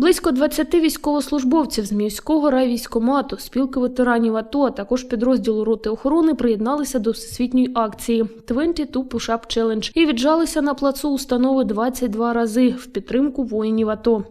Близько 20 військовослужбовців з міського райвійськомату, спілки ветеранів АТО, а також підрозділу роти охорони приєдналися до всесвітньої акції 22 Push-Up Challenge і віджалися на плацу установи 22 рази в підтримку воїнів АТО.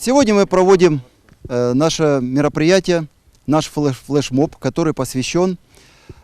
Сегодня мы проводим э, наше мероприятие, наш флеш- флешмоб, который посвящен,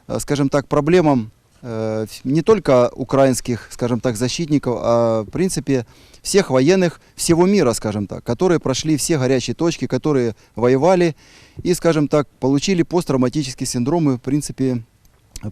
э, скажем так, проблемам э, не только украинских, скажем так, защитников, а в принципе всех военных всего мира, скажем так, которые прошли все горячие точки, которые воевали и, скажем так, получили посттравматические синдромы, в принципе,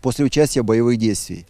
после участия в боевых действий.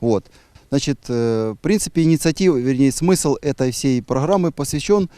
Вот. Значит, э, в принципе, инициатива, вернее, смысл этой всей программы посвящен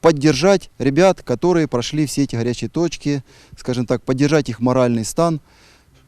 поддержать ребят, которые прошли все эти горячие точки, скажем так, поддержать их моральный стан,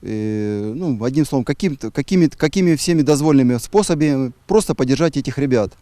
ну, одним словом, каким какими, какими всеми дозвольными способами просто поддержать этих ребят.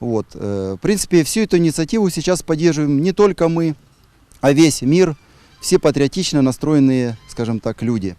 Вот. э, В принципе, всю эту инициативу сейчас поддерживаем не только мы, а весь мир, все патриотично настроенные, скажем так, люди.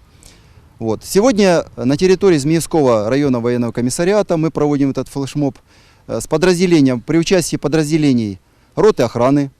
Вот. Сегодня на территории Змеевского района военного комиссариата мы проводим этот флешмоб э, с подразделением, при участии подразделений роты охраны,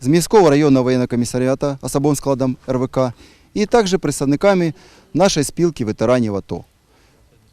Змеевского районного военного комиссариата, особым складом РВК, и также представниками нашей спилки ветеранів АТО.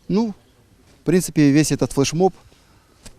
Ну, в принципе, весь этот флешмоб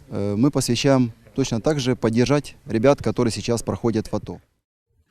э, мы посвящаем точно так же поддержать ребят, которые сейчас проходят в АТО.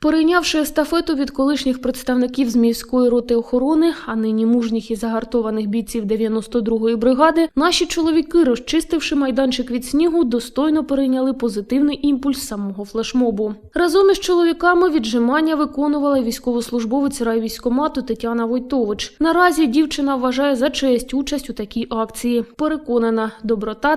Перейнявши естафету від колишніх представників Зміївської роти охорони, а нині мужніх і загартованих бійців 92-ї бригади, наші чоловіки, розчистивши майданчик від снігу, достойно перейняли позитивний імпульс самого флешмобу. Разом із чоловіками віджимання виконувала військовослужбовець райвійськомату Тетяна Войтович. Наразі дівчина вважає за честь участь у такій акції. Переконана, доброта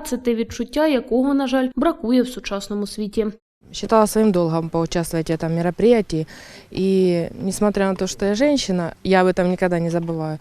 це те відчуття, якого, на жаль, бракує в сучасному світі. Считала своим долгом поучаствовать в этом мероприятии. И несмотря на то, что я женщина, я об этом никогда не забываю,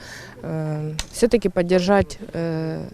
все-таки поддержать э,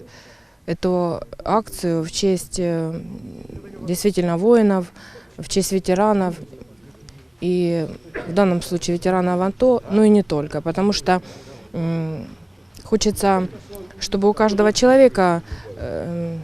эту акцию в честь э, действительно воинов, в честь ветеранов. И в данном случае ветеранов АТО, ну и не только, потому что м, хочется, чтобы у каждого человека э,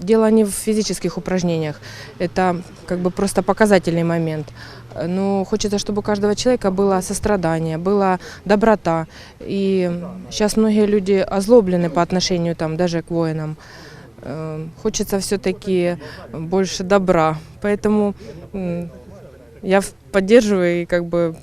Дело не в физических упражнениях, это как бы просто показательный момент. Но хочется, чтобы у каждого человека было сострадание, была доброта. И сейчас многие люди озлоблены по отношению там, даже к воинам. Э, Хочется все-таки больше добра. Поэтому м, я в- поддерживаю и как бы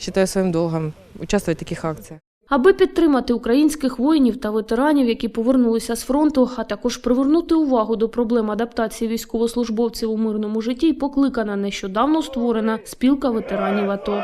считаю своим долгом участвовать в таких акциях. Аби підтримати українських воїнів та ветеранів, які повернулися з фронту, а також привернути увагу до проблем адаптації військовослужбовців у мирному житті, й покликана нещодавно створена спілка ветеранів АТО.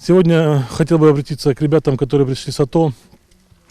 Сегодня хотел бы обратиться к ребятам, которые пришли с АТО,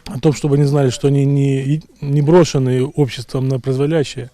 о том, чтобы они знали, что они не, не брошены обществом на произволящее.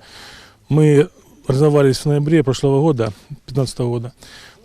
Мы разорвались в ноябре прошлого года, 2015 года.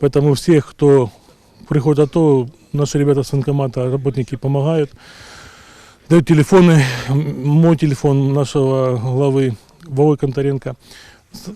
Поэтому всех, кто приходит в АТО, наши ребята с военкомата, работники помогают. Дают телефоны, мой телефон нашего главы Вовы Конторенко.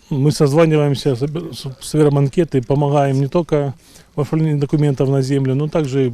Мы созваниваемся, собираем анкеты, помогаем не только в оформлении документов на землю, но также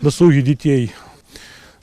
досуги детей.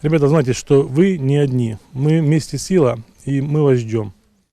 Ребята, знайте, что вы не одни. Мы вместе сила, и мы вас ждем.